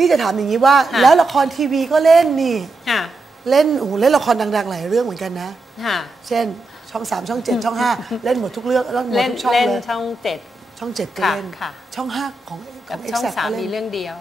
นี่จะถามอย่างนี้ว่า ค่ะ แล้วละครทีวีก็เล่นนี่ ค่ะเล่นโอ้โหเล่นละครดังๆหลายเรื่องเหมือนกันนะ ค่ะเช่น ช่องสามช่องเจ็ดช่องห้าเล่นหมดทุกเรื่องเล่นหมดเล่นทุกช่องเล่นเลยช่องเจ็ด ช่องเจ็ดก็ค่ะเล่นค่ะ ช่องห้าของขกัอบงช่อง Exact สามก็เล่นมีเรื่องเดียว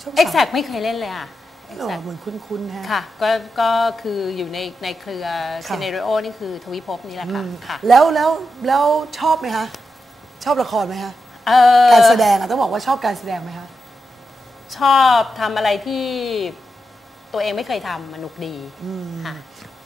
ช่องเอ็กแซสามไม่เคยเล่นเลยอะ หรอเหมือนคุ้นๆฮะ ค่ะ ก็ ก็คืออยู่ใน ในเครือค่ะ ซีเนริโอนี่คือทวิภพนี่แหละค่ะอืมค่ะ แล้วแล้วแล้วชอบไหมคะชอบละครไหมคะเออการแสดงอะต้องบอกว่าชอบการแสดงไหมคะ ชอบทำอะไรที่ตัวเองไม่เคยทำมนุกดีค่ะ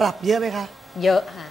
ปรับเยอะไหมคะ เยอะค่ะ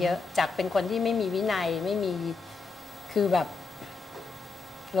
เยอะจากเป็นคนที่ไม่มีวินัยไม่มีคือแบบ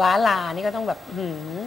ล้าลานี่ก็ต้องแบบหืม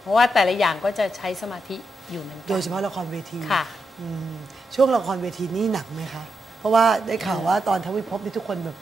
เพราะว่าแต่ละอย่างก็จะใช้สมาธิอยู่เหมือนกันโดยเฉพาะละครเวทีค่ะอืมช่วงละครเวทีนี่หนักไหมคะ เพราะว่าได้ข่าวว่าตอนทวิภพนี่ทุกคนแบบ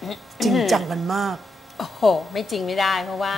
จริงจังกันมาก โอ้โห ไม่จริงไม่ได้ เพราะว่า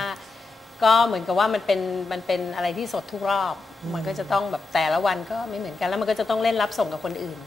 ก็เหมือนกับว่ามันเป็นมันเป็นอะไรที่สดทุกรอบ มันก็จะต้องแบบแต่ละวันก็ไม่เหมือนกันแล้วมันก็จะต้องเล่นรับส่งกับคนอื่น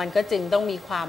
มันก็จึงต้องมีความ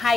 ให้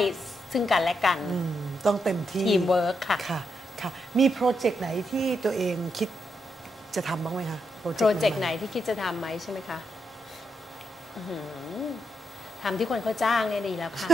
ซึ่งกันและกันอืมต้องเต็มที่ทีมเวิร์คค่ะค่ะค่ะ มีโปรเจกต์ไหนที่ตัวเองคิดจะทำบ้างไหมคะโปรเจกต์ใม่ๆไหนที่คิดจะทำไหมใช่ไหมคะอื้อหือทำที่คนเขาจ้างเนี่ยดีแล้วค่ะ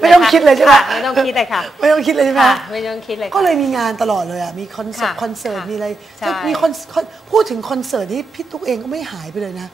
ไม่ต้องคิดเลยใช่ไหมค่ะไม่ต้องคิดเลยค่ะ ไม่ต้องคิดเลยใช่ไหมค่ะไม่ต้องคิดเลยค่ะก็เลยมีงานตลอดเลยอะมีคอนเสิร์ตค่ะคอนเสิร์ตค่ะมีอะไรใช่จะมีคอนคอนพูดถึงคอนเสิร์ตนี่พี่ตุ๊กเองก็ไม่หายไปเลยนะ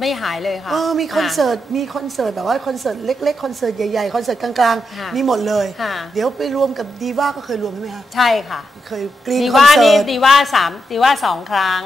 ไม่หายเลยค่ะเออมีคอนเสิร์ต มีคอนเสิร์ตแบบว่าคอนเสิร์ตเล็กๆ คอนเสิร์ตใหญ่ๆ คอนเสิร์ตกลางค่ะๆมีหมดเลยค่ะเดี๋ยวไปรวมกับดีว่าก็เคยรวมใช่ไหมคะใช่ค่ะ เคยกรีนดีคอนว่าเสินี่ร์ตดีว่าสามดีว่าสองครั้ง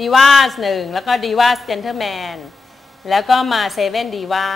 ดีว่าหนึ่งแล้วก็ดีว่าเจนเทอร์แมน แล้วก็มาเซเว่นดีว่า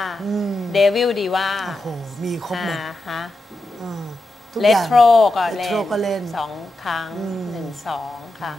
เดวิลดีว่าโอ้โห มีครบหมดฮะเออทุกเลอย่างโทรก็เลเล่โทรก็เล่นสองครั้งหนึ่งสองค่ะ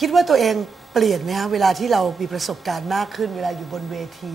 คิดว่าตัวเองเปลี่ยนไหมฮะเวลาที่เรามีประสบการณ์มากขึ้นเวลาอยู่บนเวที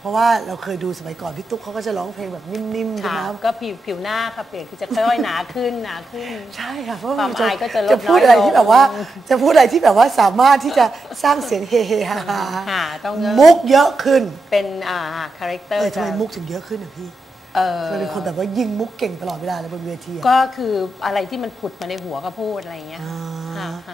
เพราะว่าเราเคยดูสมัยก่อนพี่ตุ๊กเขาก็จะร้องเพลงแบบนิ่มๆใช่ค่ะไหมก็ผิวผิวหน้าค่ะเปลี่ยนคือจะค่อยๆหนาขึ้นหนาขึ้น ใช่ค่ะเพราะความจะอายก็จะลดจะพูดอะไรน้อยลงที่แบบว่า จะพูดอะไรที่แบบว่าสามารถที่จะสร้างเสียงเฮเฮฮาฮาค่ะต้องมุกเยอะขึ้นเป็นอ่าคาแรคเตอร์เออทำไมมุกถึงเยอะขึ้นอะพี่เออทำไมเป็นคนแบบว่ายิงมุกเก่งตลอดเวลาเลยบนเวทีอะก็คืออะไรที่มันผุดมาในหัวก็พูดอะไรอย่างเงี้ย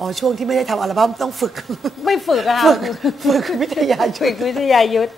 อ่าค่ะค่ะอ๋อช่วงที่ไม่ได้ทำอัลบั้มต้องฝึก ไม่ฝึกอะค่ะฝึกฝึกวิทยาช่วฝึยกวิทยายุทธ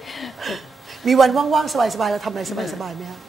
มีวันว่างๆ สบายๆเราทำอะไรสบายๆไหมคะ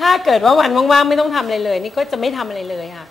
ถ้าเกิดว่าวันว่างๆไม่ต้องทำอะไรเลย นี่ก็จะไม่ทำอะไรเลยค่ะ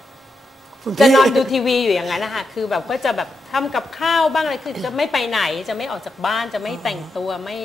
คุณจะพี่นอนดูทีวีอยู่อย่างนั้นนะคะคือแบบก็จะแบบทำกับข้าวบ้างอะไรคือจะไม่ไปไหนจะไม่ออกจากบ้านจะไม่แต่งตัวไม่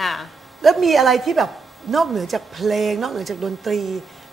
ค่ะ แล้วมีอะไรที่แบบนอกเหนือจากเพลง นอกเหนือจากดนตรี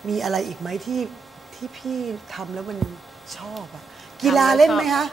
มีอะไรอีกไหมที่ที่พี่ทำแล้วมันชอบอะ กีฬาเล่นไหมคะ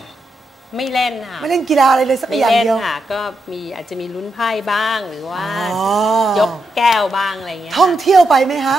ไม่เล่นค่ะไม่เล่นกีฬาอะไรเลยสักไม่อย่างเล่นเดียวค่ะก็มีอาจจะมีลุ้นไพ่บ้างหรือว่าอ๋อยกแก้วบ้างอะไรอย่างเงี้ยท่องค่ะเที่ยวไปไหมคะ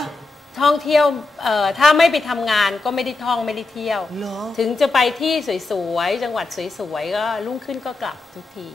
ท่องเที่ยวเอ่อถ้าไม่ไปทำงานก็ไม่ได้ท่องไม่ได้เที่ยวเหรอถึงจะไปที่สวยๆจังหวัดสวยๆก็รุ่งขึ้นก็กลับทุกที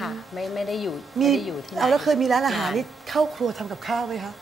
ค่ะ ไม่ไม่ได้อยู่มีไม่ได้อยู่ที่ไหนเอาแล้วเคยมีร้านอาหารใช่นี่เข้าครัวทำกับข้าวไหมคะ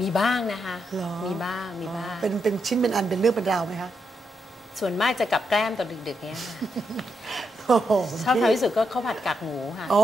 มีบ้างนะคะเหรอมีบ้างมีบ้างเป็นเป็นชิ้นเป็นอันเป็นเรื่องเป็นราวไหมคะ ส่วนมากจะกับแกล้มตอนดึกๆเนี้ยค่ะโอ้โหชอบทำที่สุดก็ข้าวผัดกากหมูค่ะโอ้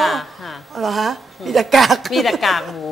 ค่ะค่ะเหรอฮะมีแต่กากมีแต่กากหมู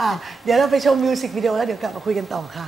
อะเดี๋ยวเราไปชมมิวสิกวิดีโอแล้วเดี๋ยวกลับมาคุยกันต่อค่ะ